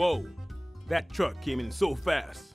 Whoa, that truck came in so fast.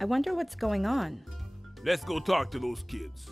I wonder what's going on. Let's go talk to those kids.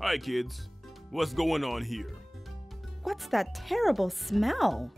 Hi, kids. What's going on here? What's that terrible smell?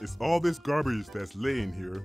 It's all this garbage that's laying here.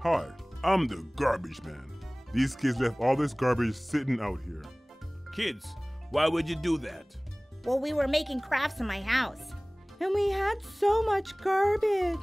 Hi, I'm the garbage man. These kids left all this garbage sitting out here. Kids, why would you do that? Well, we were making crafts in my house. And we had so much garbage.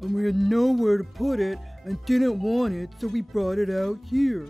And we had nowhere to put it and didn't want it, so we brought it out here.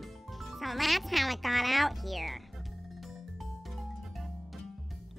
So that's how it got out here.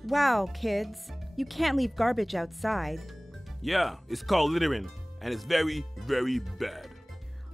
Wow, kids. You can't leave garbage outside. Yeah, it's called littering, and it's very, very bad.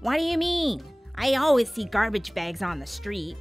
What do you mean? I always see garbage bags on the street.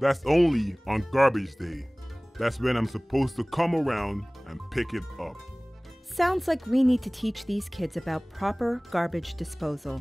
That's only on garbage day. That's when I'm supposed to come around and pick it up. Sounds like we need to teach these kids about proper garbage disposal.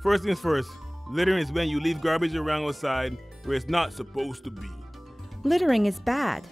First things first, littering is when you leave garbage around outside where it's not supposed to be. Littering is bad.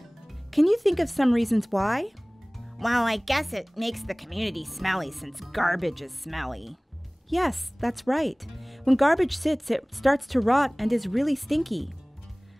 Can you think of some reasons why? Well, I guess it makes the community smelly since garbage is smelly. Yes, that's right. When garbage sits, it starts to rot and is really stinky.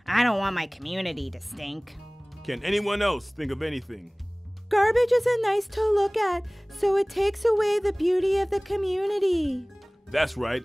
I don't want my community to stink. Can anyone else think of anything? Garbage isn't nice to look at, so it takes away the beauty of the community. That's right.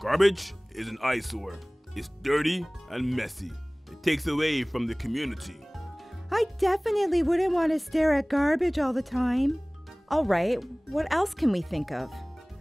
Garbage is an eyesore. It's dirty and messy. It takes away from the community. I definitely wouldn't want to stare at garbage all the time. All right, what else can we think of?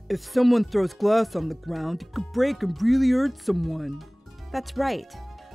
If someone throws glass on the ground, it could break and really hurt someone. That's right.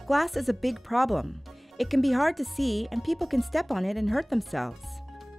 Glass is a big problem. It can be hard to see, and people can step on it and hurt themselves.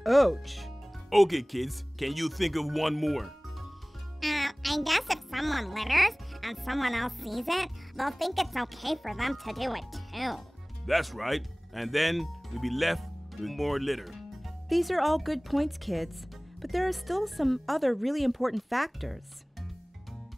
Ouch. Okay, kids, can you think of one more? Uh, I guess if someone litters and someone else sees it, they'll think it's okay for them to do it too. That's right. And then we'll be left with more litter. These are all good points, kids, but there are still some other really important factors.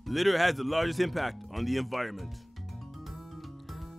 Litter has the largest impact on the environment.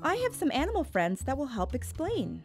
I have some animal friends that will help explain.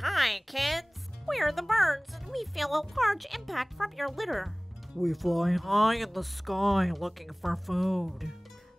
Hi, kids. We're the birds, and we feel a large impact from your litter. We fly high in the sky looking for food.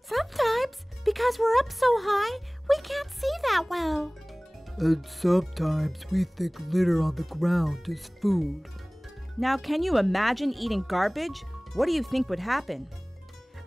Sometimes, because we're up so high, we can't see that well. And sometimes we think litter on the ground is food. Now, can you imagine eating garbage? What do you think would happen?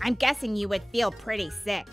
I'm guessing you would feel pretty sick.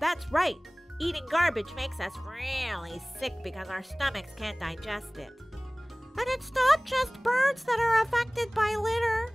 That's right. Eating garbage makes us really sick because our stomachs can't digest it. And it's not just birds that are affected by litter.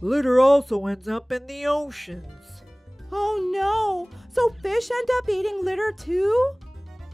Litter also ends up in the oceans. Oh no! So fish end up eating litter too?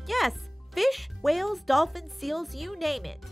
Yes, fish, whales, dolphins, seals, you name it.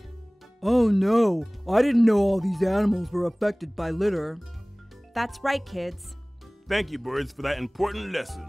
Oh no, I didn't know all these animals were affected by litter. That's right, kids. Thank you, birds, for that important lesson.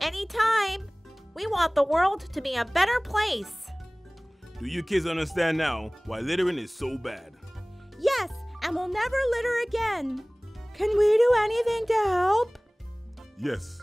Anytime. We want the world to be a better place. Do you kids understand now why littering is so bad? Yes, and we'll never litter again. Can we do anything to help? Yes,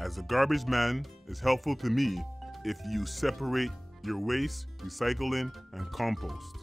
as a garbage man, it's helpful to me if you separate your waste, recycling, and compost.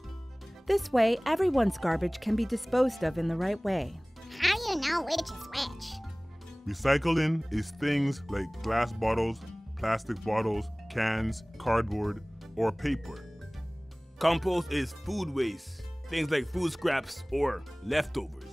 This way, everyone's garbage can be disposed of in the right way. How do you know which is which? Recycling is things like glass bottles, plastic bottles, cans, cardboard, or paper. Compost is food waste, things like food scraps or leftovers.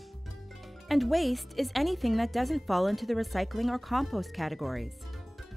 And waste is anything that doesn't fall into the recycling or compost categories.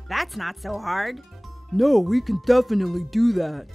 That's not so hard. No, we can definitely do that.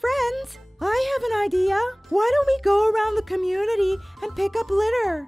Friends, I have an idea. Why don't we go around the community and pick up litter?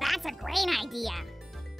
That's a great idea.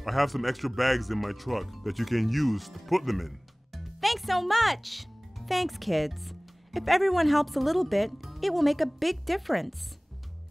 I have some extra bags in my truck that you can use to put them in. Thanks so much. Thanks, kids. If everyone helps a little bit, it will make a big difference.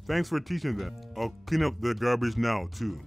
Thanks for teaching them. I'll clean up the garbage now, too.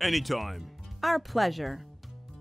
Anytime. Our pleasure.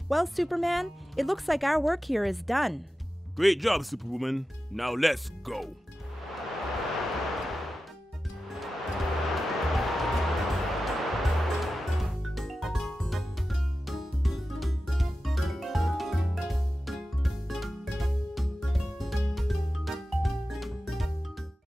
Well, Superman, it looks like our work here is done. Great job, Superwoman. Now let's go.